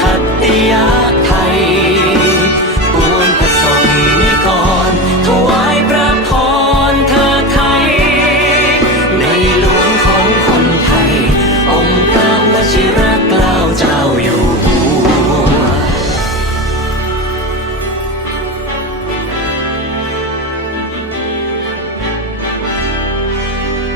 ขัตติยะไทย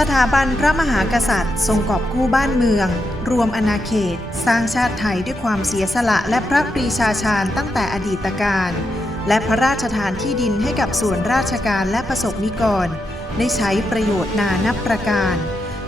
สถาบันพระมหากษัตริย์ ทรงกอบกู้บ้านเมือง รวมอาณาเขต สร้างชาติไทยด้วยความเสียสละและพระปรีชาชาญตั้งแต่อดีตการ และพระราชทานที่ดินให้กับส่วนราชการและประสบนิกร ได้ใช้ประโยชน์นานับประการ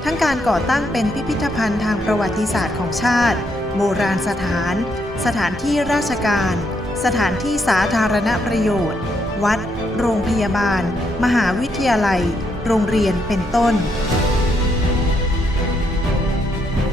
ทั้งการก่อตั้งเป็นพิพิธภัณฑ์ทางประวัติศาสตร์ของชาติ โบราณสถาน สถานที่ราชการ สถานที่สาธารณประโยชน์ วัด โรงพยาบาล มหาวิทยาลัย โรงเรียนเป็นต้น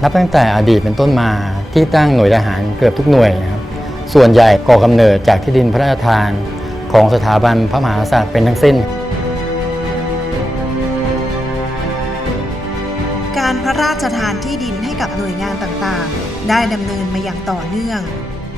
นับตั้งแต่อดีตเป็นต้นมาที่ตั้งหน่วยทหารเกือบทุกหน่วยนะครับ ส่วนใหญ่ก่อกำเนิดจากที่ดินพระราชทานของสถาบันพระมหากษัตริย์เป็นทั้งสิ้น การพระราชทานที่ดินให้กับหน่วยงานต่างๆ ได้ดำเนินมาอย่างต่อเนื่อง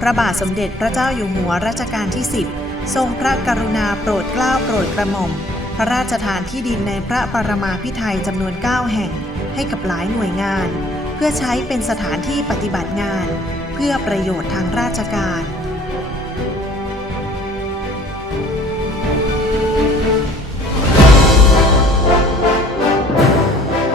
พระบาทสมเด็จพระเจ้าอยู่หัวรัชกาลที่ 10 ทรงพระกรุณาโปรดเกล้าโปรดกระหม่อมพ ระราชทานที่ดินในพระปรมาภิไธยจำนวน 9 แห่งให้กับหลายหน่วยงาน เพื่อใช้เป็นสถานที่ปฏิบัติงาน เพื่อประโยชน์ทางราชการ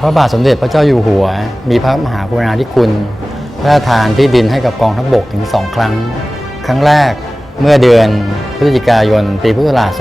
พระบาทสมเด็จพระเจ้าอยู่หัว มีพระมหากรุณาธิคุณ พระราชทานที่ดินให้กับกองทัพบกถึงสองครั้ง ครั้งแรก เมื่อเดือนพฤศจิกายน ปีพุทธศักราช 2560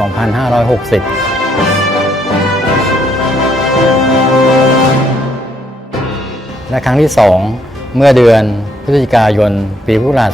และครั้งที่ 2 เมื่อเดือนพฤศจิกายน ปีพุทธศักราช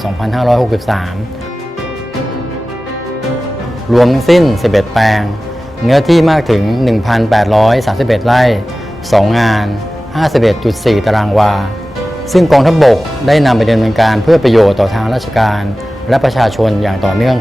2563 รวมทั้งสิ้น 11 แปลง เนื้อที่มากถึง 1,831 ไร่ 2 งาน 51.4 ตารางวา ซึ่งกองทัพบกได้นำไปดำเนินการเพื่อประโยชน์ต่อทางราชการ และประชาชนอย่างต่อเนื่อง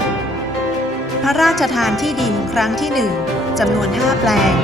พระราชทานที่ดินครั้งที่ 1จำนวน 5 แปลง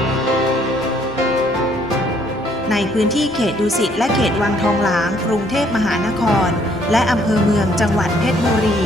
ในพื้นที่เขตดุสิตและเขตวังทองหลาง กรุงเทพมหานคร และอำเภอเมืองจังหวัดเพชรบุรี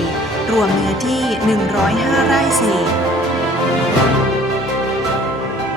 รวมเนื้อที่ 105 ไร่เศษ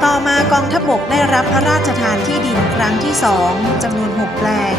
ต่อมากองทัพบกได้รับพระราชทานที่ดินครั้งที่2จำนวน 6 แปลง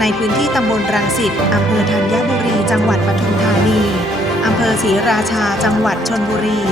ในพื้นที่ตำบลรังสิตอำเภอธัญบุรี จังหวัดปทุมธานีอำเภอศรีราชา จังหวัดชนบุรี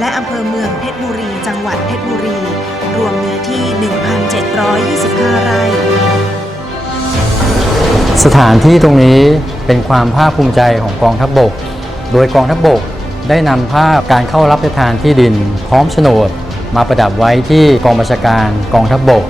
และอำเภอเมืองเพชรบุรี จังหวัดเพชรบุรี รวมเนื้อที่ 1,725 ไร่ สถานที่ตรงนี้เป็นความภาคภูมิใจของกองทัพบกโดยกองทัพบกได้นำภาพการเข้ารับประทานที่ดิน พร้อมโฉนดมาประดับไว้ที่กองบัญชาการกองทัพบก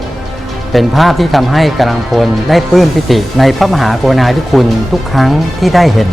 เป็นภาพที่ทำให้กำลังพลได้ปลื้มปิติ ในพระมหากรุณาธิคุณทุกครั้งที่ได้เห็น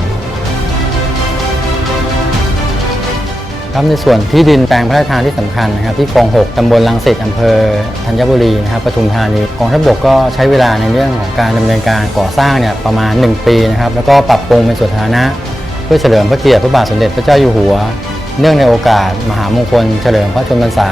ครับในส่วนที่ดินแปลงพระราชทานที่สำคัญนะครับที่กอง 6ตำบลลังสิตอำเภอธัญบุรีนะครับปทุมธานีกองทัพบกก็ใช้เวลาในเรื่องของการดำเนินการก่อสร้างเนี่ยประมาณ 1 ปีนะครับแล้วก็ปรับปรุงเป็นสวนสาธารณะ เพื่อเฉลิมพระเกียรติพระบาทสมเด็จพระเจ้าอยู่หัว เนื่องในโอกาสมหามงคลเฉลิมพระชนมพรรษา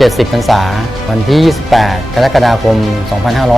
70พรรษา วันที่ 28 กรกฎาคม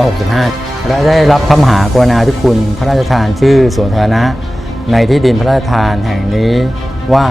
2565 และได้รับพระมหากรุณาธิคุณพระราชทานชื่อสวนสาธารณะ ในที่ดินพระราชทานแห่งนี้ว่า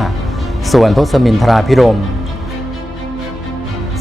สวนทศมินทราพิรม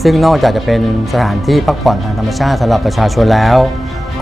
ซึ่งนอกจากจะเป็นสถานที่พักผ่อนทางธรรมชาติสำหรับประชาชนแล้ว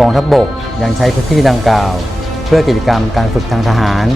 กองทัพบกยังใช้พื้นที่ดังกล่าว เพื่อกิจกรรมการฝึกทางทหาร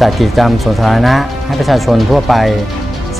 จัดกิจกรรมสวนสาธารณะให้ประชาชนทั่วไป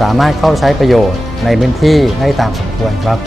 สามารถเข้าใช้ประโยชน์ในพื้นที่ได้ตามสมควรครับ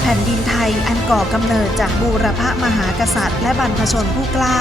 แผ่นดินไทยอันก่อกำเนิดจากบูรพมหากษัตริย์ และบรรพชนผู้กล้า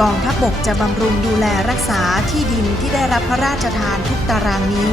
กองทัพบกจะบำรุงดูแลรักษาที่ดินที่ได้รับพระราชทานทุกตารางนิ้ว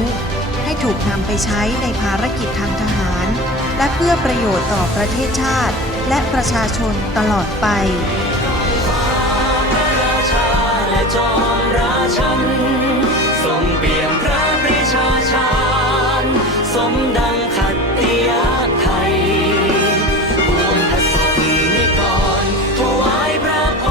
ให้ถูกนำไปใช้ในภารกิจทางทหาร และเพื่อประโยชน์ต่อประเทศชาติ และประชาชนตลอดไป จอมราชันทรงเปี่ยมพระปรีชาชา